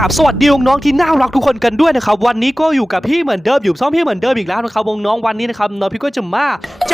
กราบสวัสดีน้องที่น่ารักทุกคนกันด้วยนะครับวันนี้ก็อยู่กับพี่เหมือนเดิมอยู่ซ้อมพี่เหมือนเดิมอีกแล้วนะครับวงน้องวันนี้นะครับเนาะพี่ก็จะมา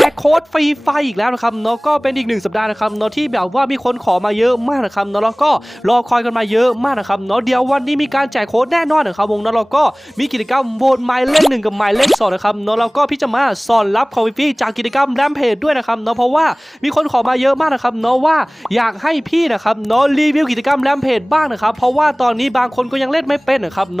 จกโค้ดฟรีไฟอีกแล้วนะครับเนาะก็เป็นอีกหนึ่งสัปดาห์นะครับเนาะที่แบบว่ามีคนขอมาเยอะมากนะครับเนาะแล้วก็รอคอยกันมาเยอะมากนะครับเนาะเดี๋ยววันนี้มีการแจกโค้ดแน่นอนนะครับวงเนาะแล้วก็มีกิจกรรมโหวตหมายเลขหนึ่งกับหมายเลขสองนะครับเนาะแล้วก็พี่จะมาสอนรับคอมฟรีจากกิจกรรมแรมเพจด้วยนะครับเนาะเพราะว่ามีคนขอมาเยอะมากนะครับเนาะว่าอยากให้พี่นะครับเนาะรีวิวกิจกรรมแรมเพจบ้างนะครับเพราะว่าตอนนี้บางคนก็ยังเล่นไม่เป็นนะครับเน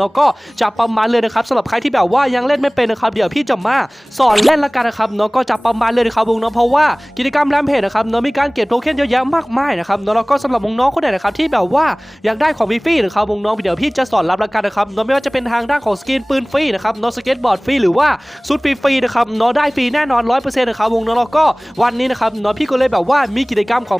าะก็จะประมาณเลยนะครับสำหรับใครที่แบบว่ายังเล่นไม่เป็นนะครับเดี๋ยวพี่จะมาสอนเล่นละกันนะครับเนาะก็จะประมาณเลยนะครับวงเนาะเพราะว่ากิจกรรมแรมเพจนะครับเนาะมีการเก็บโทเค็นเยอะแยะมากมายนะครับเนาะแล้วก็สำหรับน้องคนไหนนะครับที่แบบว่าอยากได้ของฟรีๆนะครับวงน้องเดี๋ยวพี่จะสอนรับละกันนะครับเนาะไม่ว่าจะเป็นทางด้านของสกินปืนฟรีนะครับเนาะสเก็ตบอร์ดฟรีหรือว่าชุดฟรีๆนะครับเนาะได้ฟรีแน่นอน100%นะครับวงน้องแล้วก็วันนี้นะครับเนาะพี่ก็เลยแบบว่ามีกิจกรรมของ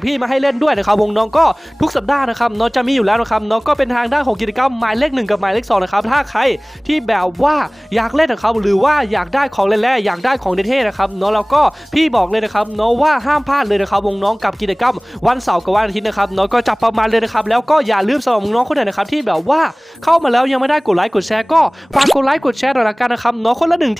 พี่มาให้เล่นด้วยนะครับวงน้องก็ทุกสัปดาห์นะครับเนาะจะมีอยู่แล้วนะครับเนาะก็เป็นทางด้านของกิจกรรมหมายเลขหนึ่งกับหมายเลขสองนะครับถ้าใครที่แบบว่าอยากเล่นนะครับหรือว่าอยากได้ของเล่นๆอยากได้ของเท่ๆนะครับเนาะแล้วก็พี่บอกเลยนะครับเนาะว่าห้ามพลาดเลยนะครับวงน้องกับกิจกรรมวันเสาร์กับวันอาทิตย์นะครับเนาะก็จะประมาณเลยนะครับแล้วก็อย่าลืมสำหรับน้องคนไหนนะครับที่แบบว่าเข้ามาแล้วยังไม่ได้กดไลค์กดแชร์ก็ฝากกดไลค์กดแชร์หน่อยละกันนะครับเนาะคนละหนึ่ง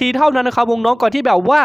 ทีเท่านั้นนะครับวงน้องก่อนที่แบบว่า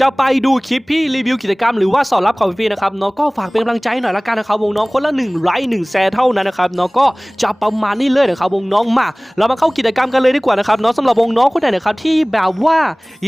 จะไปดูคลิปพี่รีวิวกิจกรรมหรือว่าสอนรับของฟรีนะครับเนาะก็ฝากเป็นกำลังใจหน่อยละกันนะครับวงน้องคนละหนึ่งไลค์หนึ่งแชร์เท่านั้นนะครับเนาะก็จะประมาณนี้เลยนะครับวงน้องมา เรามาเข้ากิจกรรมกันเลยดีกว่านะครับเนาะสำหรับวงน้องคนไหนนะครับที่แบบว่า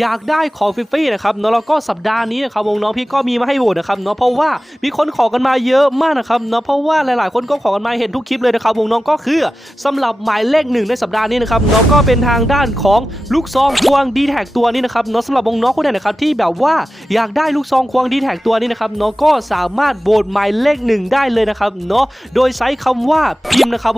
อยากได้ของฟรีๆนะครับเนาะแล้วก็สัปดาห์นี้นะครับวงน้องพี่ก็มีมาให้โหวตนะครับเนาะเพราะว่ามีคนขอกันมาเยอะมากนะครับเนาะเพราะว่าหลายๆ คนก็ขอกันมาเห็นทุกคลิปเลยนะครับวงน้องก็คือสำหรับหมายเลขหนึ่งในสัปดาห์นี้นะครับเนาะก็เป็นทางด้านของลูกซองควงดีแท็กตัวนี้นะครับเนาะสำหรับวงน้องคนไหนนะครับที่แบบว่าอยากได้ลูกซองควงดีแท็กตัวนี้นะครับเนาะก็สามารถโหวตหมายเลขหนึ่งได้เลยนะครับเนาะโดยใช้คำว่าพิมพ์นะครับ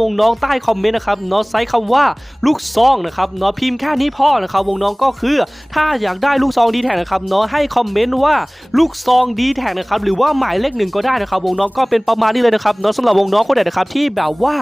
วงน้องใต้คอมเมนต์นะครับเนาะใช้คำว่าลูกซองนะครับเนาะพิมพ์แค่นี้พอนะครับวงน้องก็คือ ถ้าอยากได้ลูกซองดีแท็กนะครับเนาะให้คอมเมนต์ว่าลูกซองดีแท็กนะครับหรือว่าหมายเลขหนึ่งก็ได้นะครับวงน้องก็เป็นประมาณนี้เลยนะครับเนาะสำหรับวงน้องคนไหนนะครับที่แบบว่า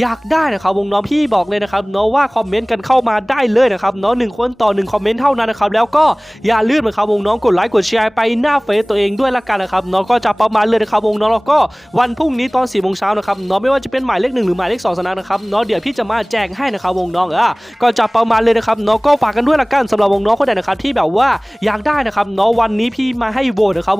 อยากได้นะครับวงน้องพี่บอกเลยนะครับเนาะว่าคอมเมนต์กันเข้ามาได้เลยนะครับเนาะหนึ่งคนต่อหนึ่งคอมเมนต์เท่านั้นนะครับแล้วก็อย่าลืมนะครับวงน้องกดไลค์กดแชร์ไปหน้าเฟซตัวเองด้วยละกันนะครับเนาะก็จะประมาณเลยนะครับวงน้องแล้วก็วันพรุ่งนี้ตอน4ี่โมงเช้านะครับเนาะไม่ว่าจะเป็นหมายเลขหนึ่งหรือหมายเลขสองสนะนะครับเนาะเดี๋ยวพี่จะมาแจกให้นะครับวงน้องอะก็จะประมาณเลยนะครับเนาะก็ฝากกันด้วยละกันสำหรับวงน้องคนไหนนะครับที่แบบว่าอยากได้นะครับเนาะวันนี้พี่มาให้โหวตนะครับ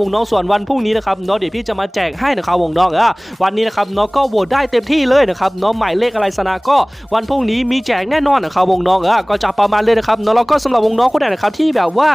วงน้องส่วนวันพรุ่งนี้นะครับเนาะเดี๋ยวพี่จะมาแจกให้นะครับวงน้องอะวันนี้นะครับเนาะก็โหวตได้เต็มที่เลยนะครับเนาะหมายเลขอะไรสนะก็วันพรุ่งนี้มีแจกแน่นอนนะครับวงน้องอะก็จะประมาณเลยนะครับเนาะแล้วก็สำหรับวงน้องคนไหนนะครับที่แบบว่า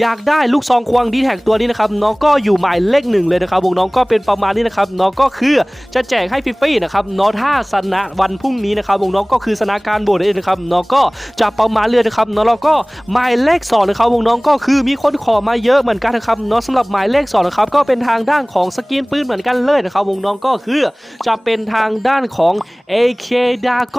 อยากได้ลูกซองควงดีแท็กตัวนี้นะครับเนาะก็อยู่หมายเลขหนึ่งเลยนะครับวงน้องก็เป็นประมาณนี้นะครับเนาะก็คือจะแจกให้ฟรีๆนะครับเนาะถ้าชนะวันพรุ่งนี้นะครับวงน้องก็คือชนะการโหวตเองนะครับเนาะก็จะประมาณเลยนะครับเนาะแล้วก็หมายเลขสองนะครับวงน้องก็คือมีคนขอมาเยอะเหมือนกันนะครับเนาะสำหรับหมายเลขสองนะครับก็เป็นทางด้านของสกินปืนเหมือนกันเลยนะครับวงน้องก็คือจะเป็นทางด้านของ AK d a g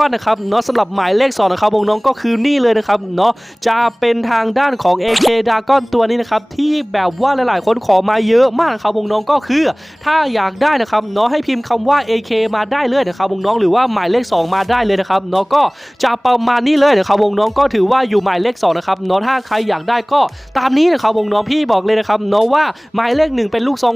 o n นะครับเนาะสำหรับหมายเลขสองนะครับวงน้องก็คือนี่เลยนะครับเนาะจะเป็นทางด้านของ AK d a g o n ตัวนี้นะครับที่แบบว่าหลาย ๆ คนขอมาเยอะมากนะครับวงน้องก็คือ ถ้าอยากได้นะครับเนาะให้พิมพ์คำว่า AK มาได้เลยนะครับวงน้องหรือว่าหมายเลข 2 มาได้เลยนะครับเนาะก็จะประมาณนี้เลยนะครับวงน้องก็ถือว่าอยู่หมายเลข2นะครับเนาะถ้าใครอยากได้ก็ตามนี้นะครับวงน้องพี่บอกเลยนะครับเนาะว่าหมายเลข1เป็นลูกซอง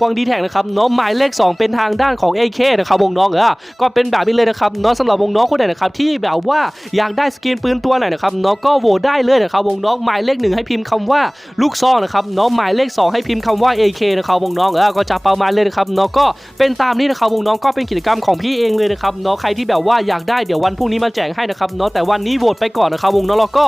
ควงดีแท็กนะครับเนาะหมายเลข 2 เป็นทางด้านของ AK นะครับวงน้องเออก็เป็นแบบนี้เลยนะครับเนาะสำหรับวงน้องคนไหนนะครับที่แบบว่าอยากได้สกินปืนตัวไหนนะครับเนาะก็โหวตได้เลยนะครับวงน้องหมายเลข1ให้พิมพ์คำว่าลูกซองนะครับเนาะหมายเลข 2 ให้พิมพ์คำว่า AK นะครับวงน้องเออก็จะประมาณเลยนะครับเนาะก็เป็นตามนี้นะครับวงน้องก็เป็นกิจกรรมของพี่เองเลยนะครับเนาะใครที่แบบว่าอยากได้เดี๋ยววันพรุ่งนี้มาแจกให้นะครับเนาะแต่วันนี้โหวตไปก่อนนะครับวงน้องแล้วก็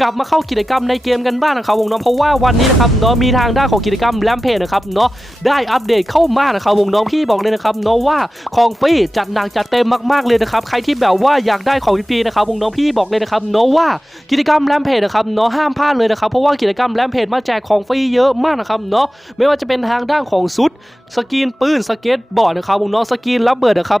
กลับมาเข้ากิจกรรมในเกมกันบ้างนะครับวงน้องเพราะว่าวันนี้นะครับเนาะมีทางด้านของกิจกรรมแลมเพจนะครับเนาะได้อัปเดตเข้ามานะครับวงน้องพี่บอกเลยนะครับเนาะว่าของฟรีจัดหนักจัดเต็มมากๆเลยนะครับใครที่แบบว่าอยากได้ของฟรีนะครับวงน้องพี่บอกเลยนะครับเนาะว่ากิจกรรมแลมเพจนะครับเนาะห้ามพลาดเลยนะครับเพราะว่ากิจกรรมแลมเพจมาแจกของฟรีเยอะมากนะครับเนาะไม่ว่าจะเป็นทางด้านของซุดสกินปืนสเก็ตบอร์ดนะครับวงน้องสกินรับเบิดนะครับ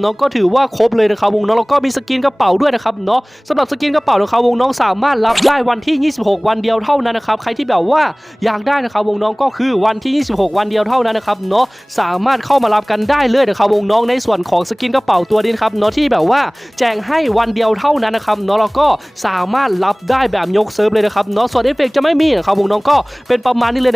เนาะก็ถือว่าครบเลยนะครับวงน้องแล้วก็มีสกินกระเป๋าด้วยนะครับเนาะสำหรับสกินกระเป๋านะครับวงน้องสามารถรับได้วันที่ 26 วันเดียวเท่านั้นนะครับใครที่แบบว่าอยากได้นะครับวงน้องก็คือวันที่ 26 วันเดียวเท่านั้นนะครับเนาะสามารถเข้ามารับกันได้เลยนะครับวงน้องในส่วนของสกินกระเป๋าตัวนี้นครับเนาะที่แบบว่าแจกให้วันเดียวเท่านั้นนะครับเนาะแล้วก็สามารถรับได้แบบยกเซิร์ฟเลยนะครับเนาะส่วนเอฟเฟกจะไม่มีนะครับวงน้องก็เป็นประมาณนี้เลย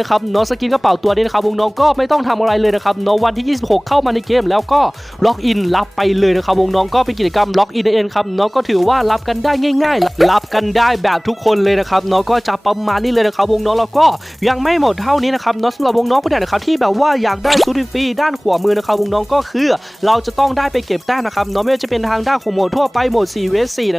นะครับเนาะสกินกระเป๋าตัวนี้นะครับวงน้องก็ไม่ต้องทำอะไรเลยนะครับเนาะวันที่ 26 เข้ามาในเกม แล้วก็ล็อกอินรับไปเลยนะครับวงน้องก็เป็นกิจกรรมล็อกอินเองครับเนาะก็ถือว่ารับกันได้ง่าย ๆ รับกันได้แบบทุกคนเลยนะครับเนาะก็จะประมาณนี้เลยนะครับวงน้องแล้วก็ยังไม่หมดเท่านี้นะครับเนาะสำหรับวงน้องคนไหนนะครับที่แบบว่าอยากได้ซูดิฟรีด้านขวามือนะครับวงน้องก็คือ เราจะต้องได้ไปเก็บแต้มนะครับเนาะไม่ว่าจะเป็นทางด้านของโหมดทั่วไปโหมด4 v 4น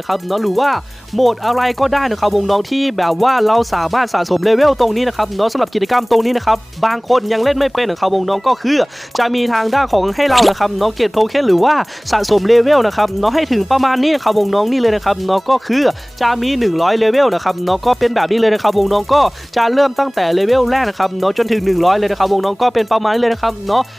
ะครับเนาะหรือว่าโหมดอะไรก็ได้นะครับวงน้องที่แบบว่าเราสามารถสะสมเลเวลตรงนี้นะครับเนาะสำหรับกิจกรรมตรงนี้นะครับบางคนยังเล่นไม่เป็นนะครับวงน้องก็คือ จะมีทางด้านของให้เรานะครับเนาะเก็บโทเค็นหรือว่าสะสมเลเวลนะครับเนาะให้ถึงประมาณนี้นะครับวงน้องนี่เลยนะครับเนาะก็คือจะมี 100เลเวลนะครับเนาะก็เป็นแบบนี้เลยนะครับวงน้องก็จะเริ่มตั้งแต่เลเวลแรกนะครับเนาะจนถึงง100 เลยนะครับวงน้องก็เป็นประมาณนี้เลยนะครับเนาะ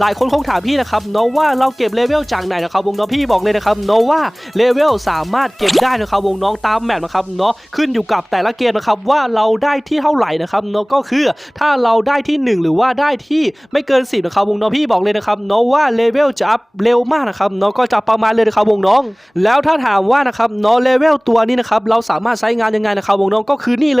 หลายคนคงถามพี่นะครับเนาะว่าเราเก็บเลเวลจากไหนนะครับวงน้องพี่บอกเลยนะครับเนาะว่าเลเวลสามารถเก็บได้นะครับวงน้องตามแมปนะครับเนาะขึ้นอยู่กับแต่ละเกมนะครับว่าเราได้ที่เท่าไหร่นะครับเนาะก็คือถ้าเราได้ที่ 1 หรือว่าได้ที่ไม่เกิน10นะครับวงน้องพี่บอกเลยนะครับเนาะว่าเลเวลจะอัพเร็วมากนะครับเนาะก็จะประมาณเลยนะครับวงน้อง แล้วถ้าถามว่านะครับเนาะเลเวลตัวนี้นะครับเราสามารถใช้งานยังไงนะครับวงน้องก็คือนี่เล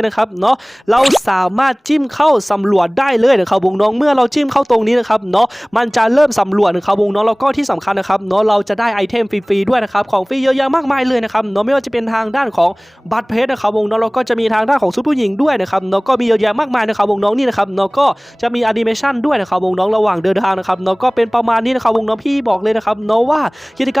ยนะครับเนาะเราสามารถจิ้มเข้าสำรวจได้เลยนะครับวงน้องเมื่อเราจิ้มเข้าตรงนี้นะครับเนาะมันจะเริ่มสำรวจนะครับวงน้องแล้วก็ที่สำคัญนะครับเนาะเราจะได้ไอเทมฟรีๆด้วยนะครับของฟรีเยอะแยะมากมายเลยนะครับเนาะไม่ว่าจะเป็นทางด้านของบัตรเพชรนะครับวงน้องเราก็จะมีทางด้านของชุดผู้หญิงด้วยนะครับเนาะก็มีเยอะแยะมากมายนะครับวงน้องนี่นะครับเนาะก็จะมีแอนิเมชันด้วยนะครับวงน้องระหว่างเดินทางนะครับเนาะก็เป็นประมาณนี้นะครับวงน้องพี่บอกเลยนะครับเนาะว่ากิจกร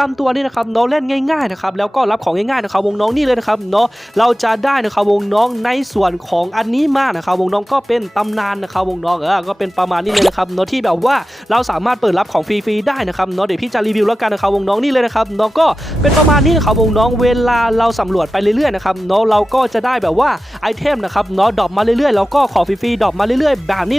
รมตัวนี้นะครับเนาะเล่นง่ายๆนะครับแล้วก็รับของง่ายๆนะครับวงน้องนี่เลยนะครับเนาะเราจะได้นะครับวงน้องในส่วนของอันนี้มากนะครับวงน้องก็เป็นตำนานนะครับวงน้องออก็เป็นประมาณนี้เลยนะครับเนาะที่แบบว่าเราสามารถเปิดรับของฟรีๆได้นะครับเนาะเดี๋ยวพี่จะรีวิวแล้วกันนะครับวงน้องนี่เลยนะครับเนาะก็เป็นประมาณนี้นะครับวงน้องเวลาเราสำรวจไปเรื่อยๆนะครับเนาะเราก็จะได้แบบว่าไอเทมนะครับเนาะดรอปมาเรื่อยๆแล้วก็ของฟรีๆดรอปมาเรื่อยๆ แบบนี้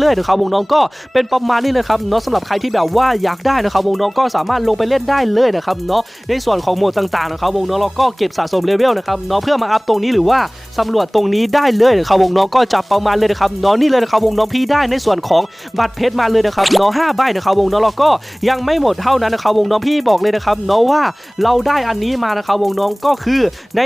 เลยนะครับวงน้องก็เป็นประมาณนี้เลยครับเนาะสำหรับใครที่แบบว่าอยากได้นะครับวงน้องก็สามารถลงไปเล่นได้เลยนะครับเนาะในส่วนของโหมดต่างๆนะครับวงน้องเราก็เก็บสะสมเลเวลนะครับเนาะเพื่อมาอัพตรงนี้หรือว่า สำรวจตรงนี้ได้เลยนะครับวงน้องก็จับประมาณเลยนะครับเนาะนี่เลยนะครับวงน้องพี่ได้ในส่วนของบัตรเพชรมาเลยนะครับเนาะห้าใบนะครับวงน้องเราก็ยังไม่หมดเท่านั้นนะครับวงน้องพี่บอกเลยนะครับเนาะว่าเราได้อันนี้มานะครับวงน้องก็คือใน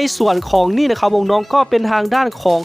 ส่วนของนี่นะครับวงน้องก็เป็นทางด้านของ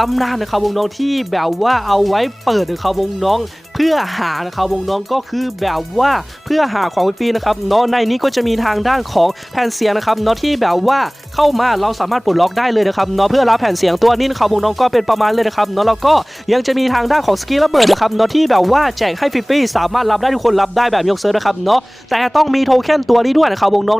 ตำนานนะครับวงน้องที่แบบว่าเอาไว้เปิดนะครับวงน้องเพื่อหานะครับวงน้องก็คือแบบว่าเพื่อหาของฟรีนะครับเนาะในนี้ก็จะมีทางด้านของแผ่นเสียงนะครับเนาะที่แบบว่า เข้ามาเราสามารถปลดล็อกได้เลยนะครับเนาะเพื่อรับแผ่นเสียงตัวนี้นะครับวงน้องก็เป็นประมาณเลยนะครับเนาะแล้วก็ยังจะมีทางด้านของสกิลระเบิดนะครับเนาะที่แบบว่าแจกให้ฟรีๆสามารถรับได้ทุกคนรับได้แบบยกเซิร์ฟนะครับเนาะแต่ต้องมีโทเค็นตัวนี้ด้วยนะครับวงน้อง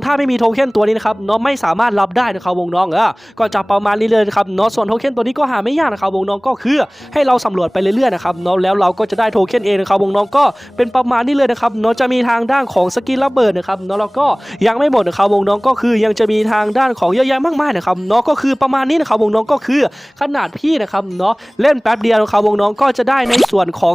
ถ้าไม่มีโทเค็นตัวนี้นะครับเนาะไม่สามารถรับได้นะครับวงน้องเออก็จะประมาณนี้เลยนะครับเนาะส่วนโทเค็นตัวนี้ก็หาไม่ยากนะครับวงน้องก็คือให้เราสำรวจไปเรื่อยๆนะครับเนาะแล้วเราก็จะได้โทเค็นเองนะครับวงน้องก็เป็นประมาณนี้เลยนะครับเนาะจะมีทางด้านของสกิลระเบิดนะครับเนาะแล้วก็ยังไม่หมดนะครับวงน้องก็คือยังจะมีทางด้านของเยอะยะมากมายนะครับเนาะก็คือประมาณนี้นะครับวงน้องก็คือขนาดพี่นะครับเนาะเล่นแป๊บเดียวนะครับวงน้องก็จะได้ในส่วนของ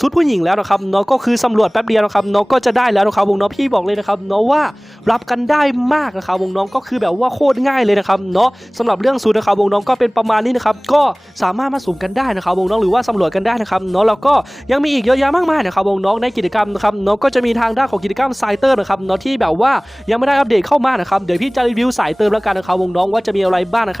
ชุดผู้หญิงแล้วนะครับเนาะก็คือสำรวจแป๊บเดียวนะครับเนาะก็จะได้แล้วนะครับวงน้องพี่บอกเลยนะครับเนาะว่ารับกันได้มากนะครับวงน้องก็คือแบบว่าโคตรง่ายเลยนะครับเนาะสำหรับเรื่องสูตรนะครับวงน้องก็เป็นประมาณนี้นะครับก็สามารถมาสุ่มกันได้นะครับวงน้องหรือว่าสำรวจกันได้นะครับเนาะแล้วก็ยังมีอีกเยอะแยะมากมายนะครับวงน้องในกิจกรรมนะครับเนาะก็จะมีทางด้านของกิจกรรมสายเตอร์นะครับเนาะที่แบบว่ายังไม่ได้อัปเดตเข้ามานะครับเดี๋ยวพี่จะรีวิวสายเติมแล้วกันนะครับวงน้องว่าจะมีอะไรบ้างนะค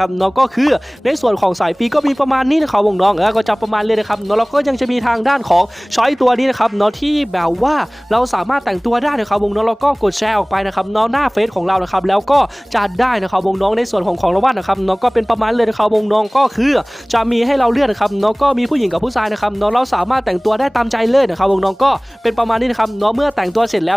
รับเนาะก็คือในส่วนของสายฟรีก็มีประมาณนี้นะครับวงน้องเออก็จะประมาณเลยนะครับเนาะแล้วก็ยังจะมีทางด้านของช้อยตัวนี้นะครับเนาะที่แบบว่าเราสามารถแต่งตัวได้นะครับวงน้องแล้วก็กดแชร์ออกไปนะครับเนาะหน้าเฟซของเรานะครับแล้วก็จะได้นะครับวงน้องในส่วนของของรางวัลนะครับเนาะก็เป็นประมาณเลยนะครับวงน้องก็คือ จะมีให้เราเลือกนะครับเนาะก็มีผู้หญิงกับผู้ชายนะครับเนาะเราสามารถแต่งตัวได้ตามใจเลยนะครับวงน้องก็เป็นประมาณนี้นะครับเนาะเมื่อแต่งตัวเสร็จแล้ว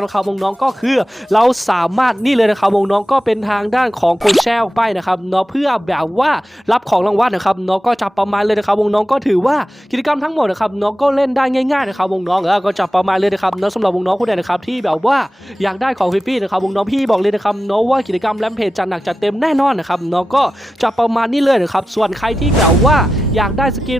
นะครับวงน้องก็คือ เราสามารถนี่เลยนะครับวงน้องก็เป็นทางด้านของกดแชร์ออกไปนะครับเนาะเพื่อแบบว่ารับของรางวัลนะครับเนาะก็จะประมาณเลยนะครับวงน้องก็ถือว่ากิจกรรมทั้งหมดนะครับเนาะก็เล่นได้ง่ายๆนะครับวงน้องเออก็จะประมาณเลยนะครับเนาะสำหรับวงน้องคนใดนะครับที่แบบว่าอยากได้ของฟรีๆนะครับวงน้องพี่บอกเลยนะครับเนาะว่ากิจกรรมแรมเพจจัดหนักจัดเต็มแน่นอนนะครับเนาะก็จะประมาณนี้เลยนะครับส่วนใครที่แบบว่า อยากได้สกิน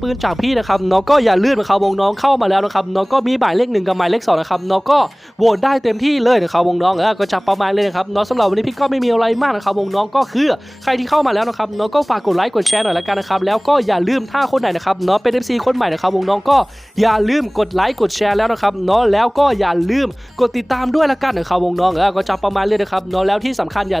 ปืนจากพี่นะครับเนาะก็อย่าลื่นนะครับวงน้องเข้ามาแล้วนะครับเนาะก็มีหมายเลขหนึ่งกับหมายเลขสองนะครับเนาะก็โหวตได้เต็มที่เลยนะครับวงน้องเออก็จะประมาณเลยนะครับเนาะสำหรับวันนี้พี่ก็ไม่มีอะไรมากนะครับวงน้องก็คือใครที่เข้ามาแล้วนะครับเนาะก็ฝากกดไลค์กดแชร์หน่อยละกันนะครับแล้วก็อย่าลืมถ้าคนไหนนะครับเนาะเป็น FC คนใหม่นะครับวงน้องก็อย่าลืมกดไลค์กดแชร์แล้วนะครับเนาะแล้วก็อย่าลืมกดติดตามด้วยละกันนะครับวงน้องเออก็จะประมาณเลยนะครับเนาะแล้วที่สำคัญอย่า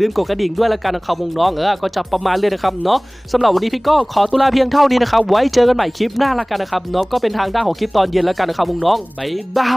ลืมกดกระดิ่งด้วยละกันนะครับวงน้องเออก็จะประมาณเลยนะครับเนาะสำหรับวันนี้พี่ก็ขอตุลาเพียงเท่านี้นะครับไว้เจอกันใหม่คลิปหน้าละกันนะครับน้องก็เป็นทางด้านของคลิปตอนเย็นละกันนะครับวงน้องบ๊ายบา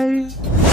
ย